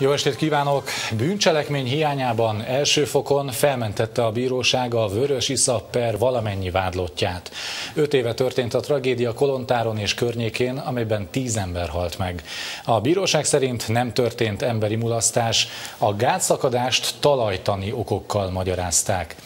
Jó estét kívánok! Bűncselekmény hiányában első fokon felmentette a bíróság a Vörös Iszap per valamennyi vádlottját. Öt éve történt a tragédia Kolontáron és környékén, amelyben tíz ember halt meg. A bíróság szerint nem történt emberi mulasztás, a gátszakadást talajtani okokkal magyarázták.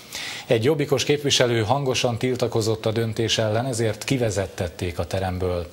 Egy jobbikos képviselő hangosan tiltakozott a döntés ellen, ezért kivezettették a teremből.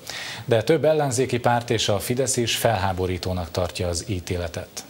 De több ellenzéki párt és a Fidesz is felháborítónak tartja az ítéletet.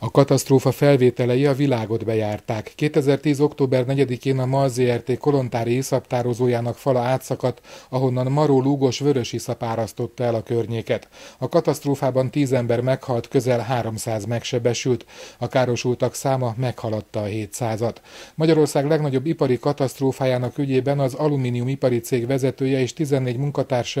A katasztrófa felvételei a világot bejárták. 2010. október 4-én a MAL kolontári iszaptározójának fala átszakadt, ahonnan maró lúgos vörös iszap árasztotta el a környéket. A katasztrófában 10 ember meghalt, közel 300 megsebesült. A károsultak száma meghaladta a 700-at. Magyarország legnagyobb ipari katasztrófájának ügyében az alumínium ipari cég vezetője és 14 munkatársa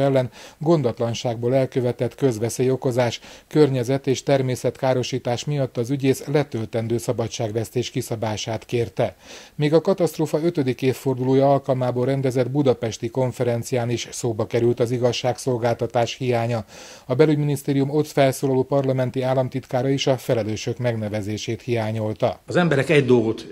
ellen gondatlanságból elkövetett közveszélyokozás, környezet és természetkárosítás miatt az az ügyész letöltendő szabadságvesztés kiszabását kérte. Még a katasztrófa 5. évfordulója alkalmából rendezett budapesti konferencián is szóba került az igazságszolgáltatás hiánya. A belügyminisztérium ott felszólaló parlamenti államtitkára is a felelősök megnevezését hiányolta. Az emberek egy dolgot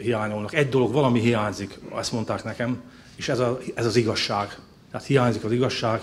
hiányolnak, egy dolog, valami hiányzik, ezt mondták nekem, és ez, a, ez az igazság. Tehát hiányzik az igazság,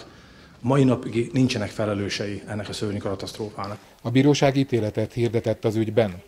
mai napig nincsenek felelősei ennek a szörnyű katasztrófának. A bíróság ítéletet hirdetett az ügyben.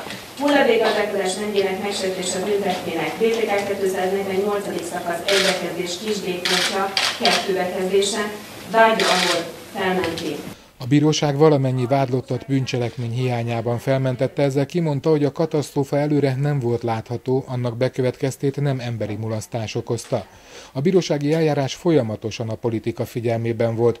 Hulladékgazdálkodás rendjének megsértése büntetnének. BTK 248. szakasz egybekezdés kisdékmódja, kettő bekezdése, vágya ahol felmenti. A bíróság valamennyi vádlottat bűncselekmény hiányában felmentette, ezzel kimondta, hogy a katasztrófa előre nem volt látható, annak bekövetkeztét nem emberi mulasztás okozta. A bírósági eljárás folyamatosan a politika figyelmében volt,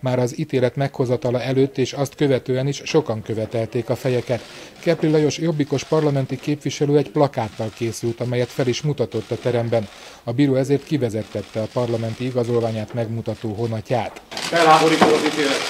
már az ítélet meghozatala előtt és azt követően is sokan követelték a fejeket. Kepri Lajos jobbikos parlamenti képviselő egy plakáttal készült, amelyet fel is mutatott a teremben. A bíró ezért kivezettette a parlamenti igazolványát megmutató honatját. Felháborító az ítélet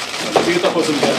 tiltakozunk el.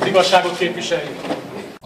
Az igazságot képviseljük.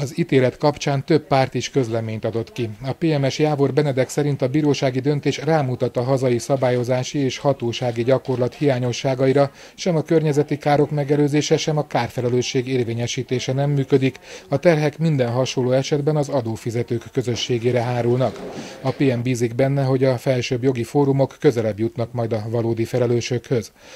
Az ítélet kapcsán több párt is közleményt adott ki. A PMS Jávor Benedek szerint a bírósági döntés rámutat a hazai szabályozási és hatósági gyakorlat hiányosságaira, sem a környezeti károk megelőzése, sem a kárfelelősség érvényesítése nem működik. A terhek minden hasonló esetben az adófizetők közösségére hárulnak. A PM bízik benne, hogy a felsőbb jogi fórumok közelebb jutnak majd a valódi felelősökhöz.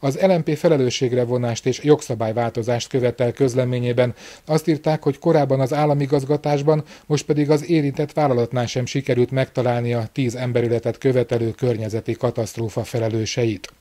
Az LMP felelősségre vonást és jogszabályváltozást követel közleményében. Azt írták, hogy korábban az államigazgatásban, most pedig az érintett vállalatnál sem sikerült megtalálni a tíz emberületet követelő környezeti katasztrófa felelőseit.